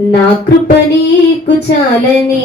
నా కృప నీకు చాలని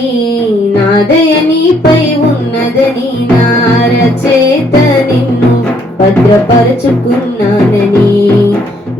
నా దయ నీపై ఉన్నదని నార రచేత నిన్ను భద్రపరచుకున్నానని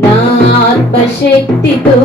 నా ఆత్మశక్తితో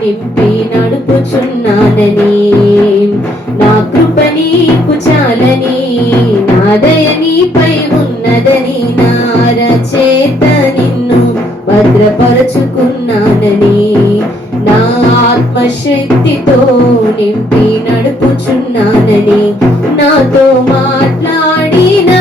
నింపి నడుపుచున్నానని నా కృప నీకు చాలని ఆత్మశక్తితో నింపి నడుపుచున్నానని నాతో మాట్లాడిన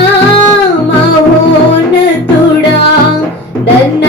మహోన్నతుడా నన్ను ఆదరించిన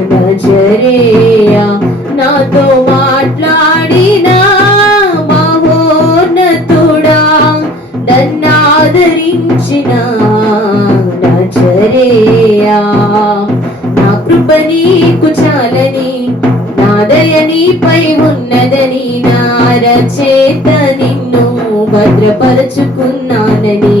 నీపై ఉన్నదని నారచేత నిన్ను భద్రపరచుకున్నానని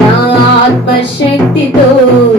నా. ఆత్మశక్తితో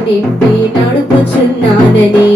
నింపి నడుపుచున్నానని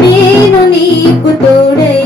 నేను నీకు తోడై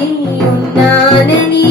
ఉన్నానని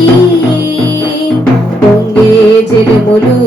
పొంగే జలములు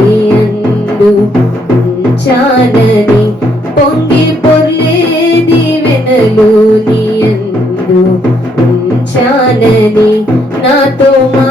వెనలను నీ అందు ఉంచానని పొంగి పొర్లేది వెనలు నీ అందు ఉంచానని నాతో మా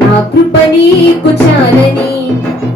నా కృప నీకు చాలని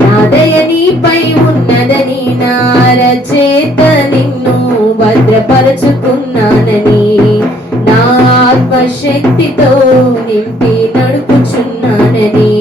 నా దయ నీపై ఉన్నదని నా రచేత నిన్ను భద్రపరచుకున్నానని నా ఆత్మశక్తితో నింపి నడుపుచున్నానని.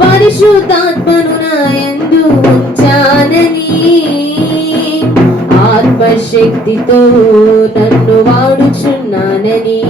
పరిశుద్ధాత్మను నా ఎందు ఉంచానని ఆత్మశక్తితో నన్ను వాడుచున్నానని.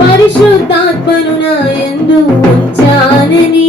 పరిశుద్ధాత్మను నా ఎందు ఉంచానని.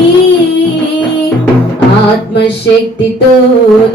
ఆత్మశక్తితో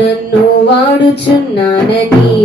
నన్ను వాడుచున్నానని.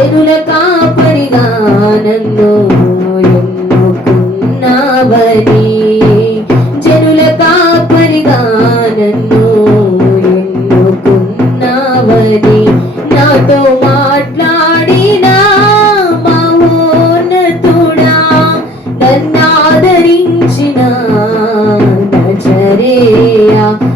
చెరుల కాపరిగా నన్ను ఎన్నుకున్నావని. చెరుల కాపరిగా నన్ను ఎన్నుకున్నావని. నాతో మాట్లాడిన మహోన్నతుడా నన్నాదరి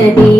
ఉన్నది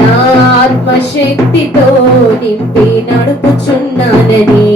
నా ఆత్మశక్తితో నింపి నడుపుచున్నానని.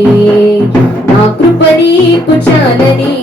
నా కృప నీకు చాలని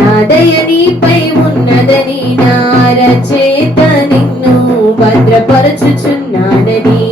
నా దయ నీపై ఉన్నదని. నా రచేత నిన్ను భద్రపరచుచున్నానని.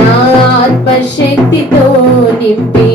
నా ఆత్మశక్తితో నింపి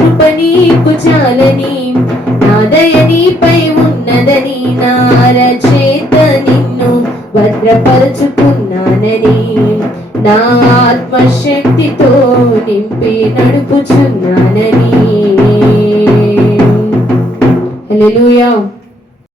ఉన్నదని నా దయ నీపై ఉన్నదని నార చేత నిన్ను భద్రపరచుకున్నానని నా ఆత్మశక్తితో నింపి నడుపుచున్నానని. హల్లెలూయా.